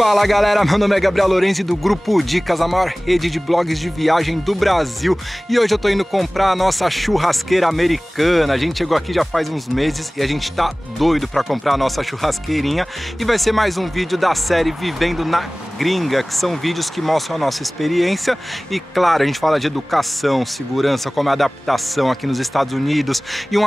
Fala galera, meu nome é Gabriel Lorenzi do Grupo Dicas, a maior rede de blogs de viagem do Brasil. E hoje eu tô indo comprar a nossa churrasqueira americana. A gente chegou aqui já faz uns meses e a gente tá doido para comprar a nossa churrasqueirinha. E vai ser mais um vídeo da série Vivendo na Gringa, que são vídeos que mostram a nossa experiência e claro, a gente fala de educação, segurança, como é a adaptação aqui nos Estados Unidos e um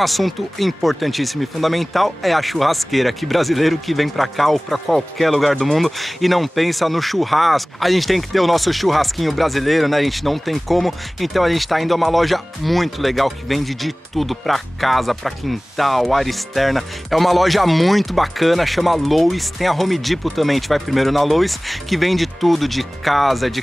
assunto importantíssimo e fundamental é a churrasqueira, que brasileiro que vem para cá ou para qualquer lugar do mundo e não pensa no churrasco. A gente tem que ter o nosso churrasquinho brasileiro, né? A gente não tem como, então a gente está indo a uma loja muito legal que vende de tudo para casa, para quintal, área externa. É uma loja muito bacana, chama Lois, tem a Home Depot também, a gente vai primeiro na Lois, que vende tudo de casa, de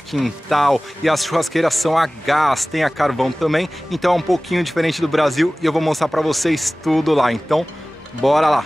quintal e as churrasqueiras são a gás, tem a carvão também, então é um pouquinho diferente do Brasil e eu vou mostrar para vocês tudo lá. Então, bora lá!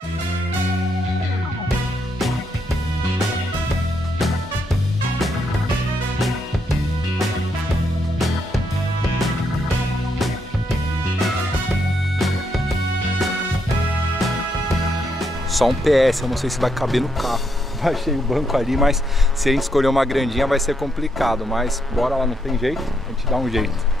Só um PS, eu não sei se vai caber no carro baixei o banco ali, mas se a gente escolher uma grandinha vai ser complicado, mas bora lá, não tem jeito, a gente dá um jeito.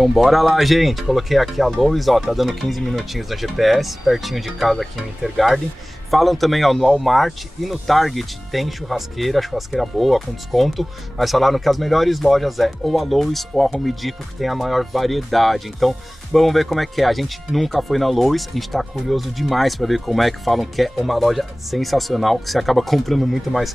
Então bora lá, gente. Coloquei aqui a Lois, ó, tá dando 15 minutinhos no GPS, pertinho de casa aqui no Intergarden. Falam também ó, no Walmart e no Target tem churrasqueira, churrasqueira boa, com desconto, mas falaram que as melhores lojas é ou a Lois ou a Home Depot, que tem a maior variedade. Então vamos ver como é que é. A gente nunca foi na Lois, a gente tá curioso demais para ver como é que falam que é uma loja sensacional, que você acaba comprando muito mais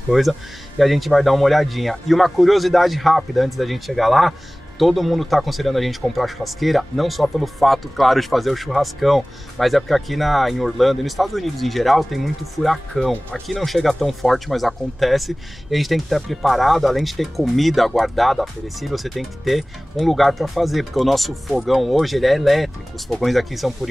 coisa e a gente vai dar uma olhadinha. E uma curiosidade rápida antes da gente chegar lá, todo mundo está aconselhando a gente comprar churrasqueira, não só pelo fato, claro, de fazer o churrascão, mas é porque aqui na, em Orlando e nos Estados Unidos em geral tem muito furacão. Aqui não chega tão forte, mas acontece e a gente tem que estar preparado, além de ter comida guardada, perecível, você tem que ter um lugar para fazer, porque o nosso fogão hoje ele é elétrico, os fogões aqui são por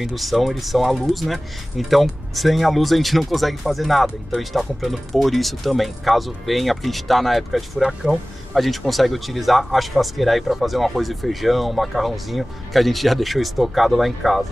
indução, eles são a luz, né? Então, sem a luz a gente não consegue fazer nada, então a gente está comprando por isso também. Caso venha, porque a gente está na época de furacão, a gente consegue utilizar a churrasqueira aí para fazer um arroz e feijão, um macarrãozinho que a gente já deixou estocado lá em casa.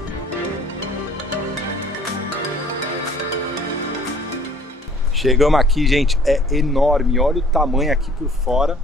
Chegamos aqui, gente, é enorme. Olha o tamanho aqui por fora.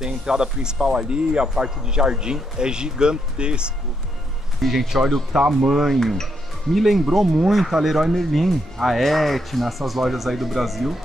Tem a entrada principal ali, a parte de jardim é gigantesco. E, gente, olha o tamanho. Me lembrou muito a Leroy Merlin, a Etna, essas lojas aí do Brasil.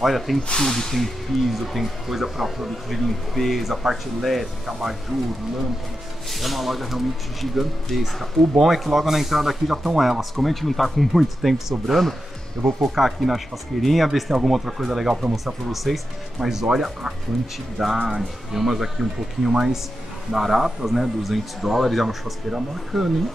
Olha, tem tudo, tem piso, tem coisa para produto de limpeza, parte elétrica, abajur, lâmpada. É uma loja realmente gigantesca. O bom é que logo na entrada aqui já estão elas. Como a gente não está com muito tempo sobrando, eu vou focar aqui na churrasqueirinha, ver se tem alguma outra coisa legal para mostrar para vocês. Mas olha a quantidade. Tem umas aqui um pouquinho mais baratas, né? 200 dólares. É uma churrasqueira bacana, hein?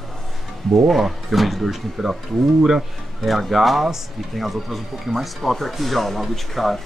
Boa, tem o medidor de temperatura, é a gás e tem as outras um pouquinho mais top aqui já, ó, logo de cara.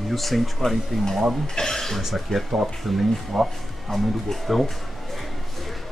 1149, essa aqui é top também, ó, tamanho do botão.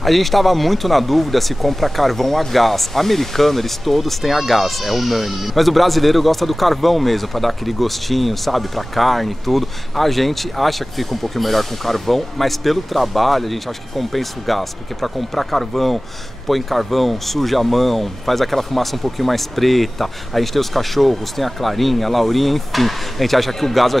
A gente estava muito na dúvida se compra carvão a gás. Americano, eles todos têm a gás, é unânime. Mas o brasileiro gosta do carvão mesmo, para dar aquele gostinho, sabe, para carne e tudo. A gente acha que fica um pouquinho melhor com carvão, mas pelo trabalho a gente acha que compensa o gás, porque para comprar carvão, põe carvão, suja a mão, faz aquela fumaça um pouquinho mais preta. A gente tem os cachorros, tem a Clarinha, a Laurinha, enfim. A gente acha que o gás vai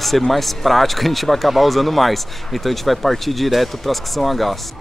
ser mais prático, a gente vai acabar usando mais. Então a gente vai partir direto para as que são a gás.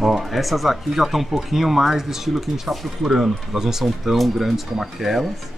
Ó, essas aqui já estão um pouquinho mais do estilo que a gente está procurando. Elas não são tão grandes como aquelas,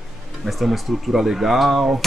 mas tem uma estrutura legal.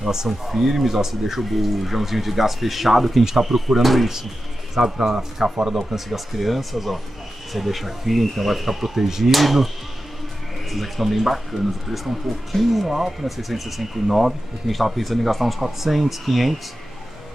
Elas são firmes, ó, você deixa o bujãozinho de gás fechado, que a gente está procurando isso, sabe, para ficar fora do alcance das crianças, ó. Você deixa aqui, então vai ficar protegido. Essas aqui estão bem bacanas. O preço está um pouquinho alto, né? 669, porque a gente estava pensando em gastar uns 400, 500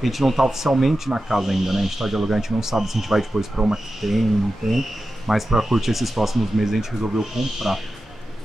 a gente não está oficialmente na casa ainda, né? A gente está de alugar, a gente não sabe se a gente vai depois para uma que tem, não tem. Mas para curtir esses próximos meses a gente resolveu comprar.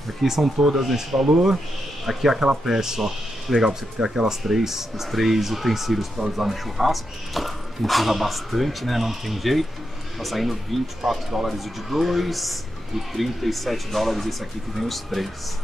Aqui são todas nesse valor. Aqui é aquela peça, ó. Legal você ter aquelas três, os três utensílios para usar no churrasco. A gente usa bastante, né? Não tem jeito. Tá saindo 24 dólares o de dois e 37 dólares esse aqui que vem os três.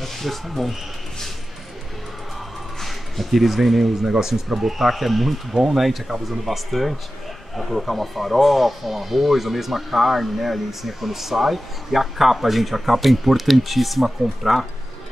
O preço tá bom. Aqui eles vendem os negocinhos para botar, que é muito bom, né? A gente acaba usando bastante. Para colocar uma farofa, um arroz, ou mesmo a carne, né? Ali em quando sai. E a capa, gente, a capa é importantíssima comprar.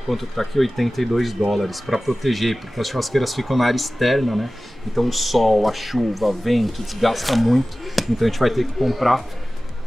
quanto que tá aqui? 82 dólares para proteger, porque as churrasqueiras ficam na área externa, né? Então o sol, a chuva, vento desgasta muito, então a gente vai ter que comprar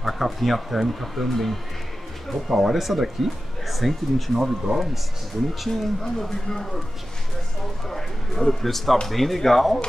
a capinha térmica também. Opa, olha essa daqui, 129 dólares, bonitinho, hein? Olha, o preço está bem legal.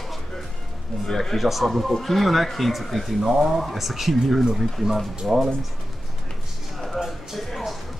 Vamos ver aqui, já sobe um pouquinho, né? 579, essa aqui 1.099 dólares.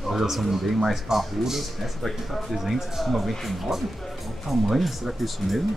Elas já são bem mais parrudas. Essa daqui tá 399. Olha o tamanho, será que é isso mesmo?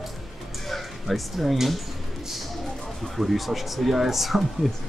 Tá estranho, hein? E por isso acho que seria essa mesmo.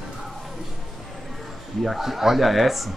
E aqui, olha essa.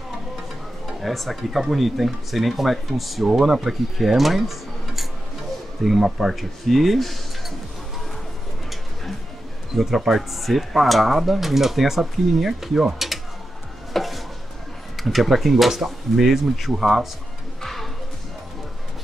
Essa aqui tá bonita, hein? Não sei nem como é que funciona, pra que que é, mas... Tem uma parte aqui. E outra parte separada. E ainda tem essa pequenininha aqui, ó. Aqui é pra quem gosta mesmo de churrasco.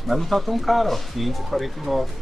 Mas não tá tão caro, ó. 549.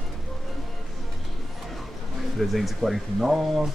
349.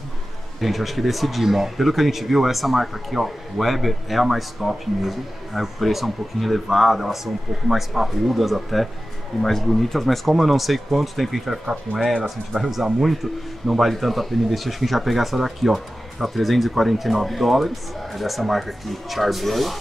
Gente, acho que decidimos, ó. Pelo que a gente viu, essa marca aqui, ó, Weber é a mais top mesmo. Aí o preço é um pouquinho elevado, elas são um pouco mais parrudas até e mais bonitas, mas como eu não sei quanto tempo a gente vai ficar com elas, se a gente vai usar muito, não vale tanto a pena investir, acho que a gente vai pegar essa daqui, ó tá 349 dólares, é dessa marca aqui, Charbroil.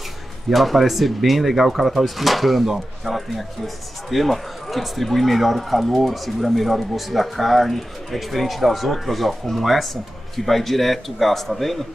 E ela parece ser bem legal, o cara tava explicando, ó, que ela tem aqui esse sistema que distribui melhor o calor, segura melhor o gosto da carne, é diferente das outras, ó, como essa, que vai direto o gás, tá vendo?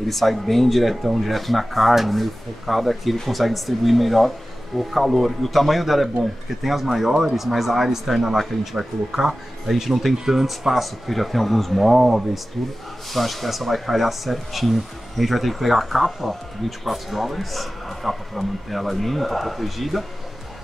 Ele sai bem diretão, direto na carne, meio focado aqui, ele consegue distribuir melhor o calor. E o tamanho dela é bom, porque tem as maiores, mas a área externa lá que a gente vai colocar, a gente não tem tanto espaço, porque já tem alguns móveis, tudo. Então acho que essa vai calhar certinho. A gente vai ter que pegar a capa, ó, 24 dólares, a capa para manter ela limpa, protegida.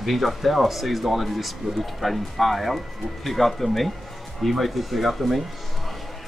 Vende até ó, 6 dólares esse produto para limpar ela, vou pegar também. E vai ter que pegar também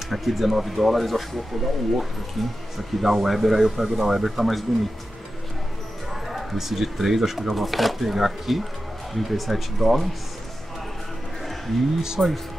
aqui 19 dólares, acho que vou pegar o outro aqui, esse aqui da Weber, aí eu pego da Weber, tá mais bonito. Esse de 3, acho que eu já vou até pegar aqui, 37 dólares. E só isso.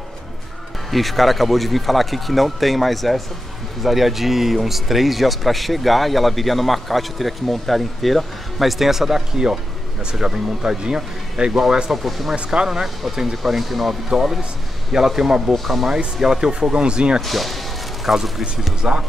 Ixi, o cara acabou de vir falar aqui que não tem mais essa. Precisaria de uns três dias para chegar e ela viria numa caixa, eu teria que montar ela inteira. Mas tem essa daqui, ó. Essa já vem montadinha. É igual essa, um pouquinho mais caro, né? 449 dólares. E ela tem uma boca a mais e ela tem o fogãozinho aqui, ó. Caso precise usar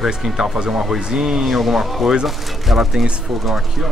para esquentar, fazer um arrozinho, alguma coisa. Ela tem esse fogão aqui, ó.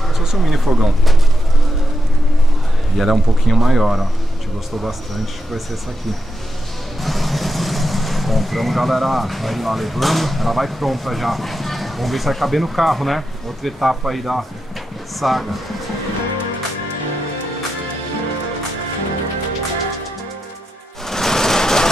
Como se fosse um mini fogão. E ela é um pouquinho maior, ó. A gente gostou bastante, vai ser essa aqui. Compramos, galera, vai lá levando, ela vai pronta já. Vamos ver se vai caber no carro, né? Outra etapa aí da saga.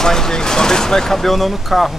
Vai, gente, só ver se vai caber ou não no carro.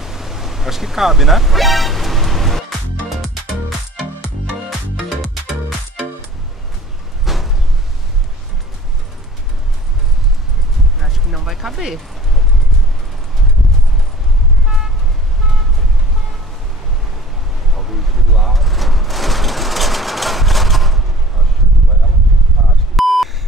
Acho que cabe, né?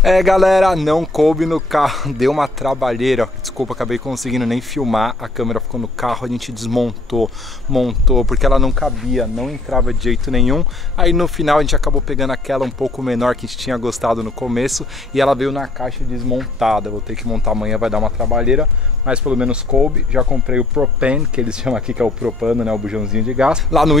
É galera, não coube no carro, deu uma trabalheira, desculpa, acabei conseguindo nem filmar, a câmera ficou no carro, a gente desmontou, montou, porque ela não cabia, não entrava de jeito nenhum, aí no final a gente acabou pegando aquela um pouco menor que a gente tinha gostado no começo, e ela veio na caixa desmontada, vou ter que montar amanhã, vai dar uma trabalheira, mas pelo menos coube, já comprei o Propane, que eles chamam aqui que é o propano, né, o bujãozinho de gás, lá no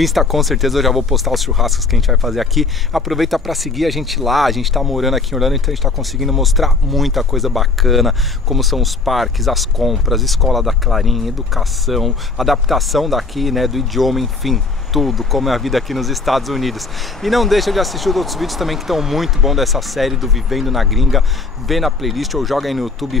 Insta com certeza eu já vou postar os churrascos que a gente vai fazer aqui, aproveita para seguir a gente lá, a gente tá morando aqui em Orlando, então a gente tá conseguindo mostrar muita coisa bacana, como são os parques, as compras, escola da Clarinha, educação, adaptação daqui, né, do idioma, enfim, tudo, como é a vida aqui nos Estados Unidos. E não deixa de assistir os outros vídeos também que estão muito bom dessa série do Vivendo na Gringa. Vê na playlist ou joga aí no YouTube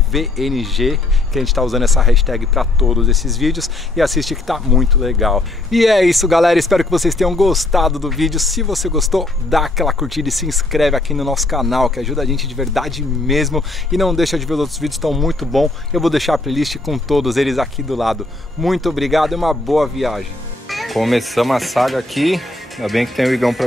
VNG, que a gente está usando essa hashtag para todos esses vídeos e assiste que tá muito legal. E é isso, galera. Espero que vocês tenham gostado do vídeo. Se você gostou, dá aquela curtida e se inscreve aqui no nosso canal, que ajuda a gente de verdade mesmo. E não deixa de ver os outros vídeos, estão muito bom. Eu vou deixar a playlist com todos eles aqui do lado. Muito obrigado e uma boa viagem. Começamos a saga aqui. Ainda bem que tem o Igão pra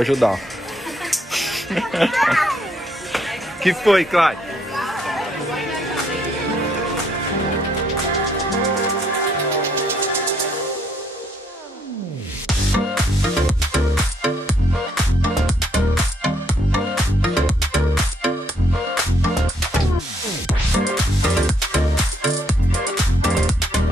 ajudar. que foi, Cláudio?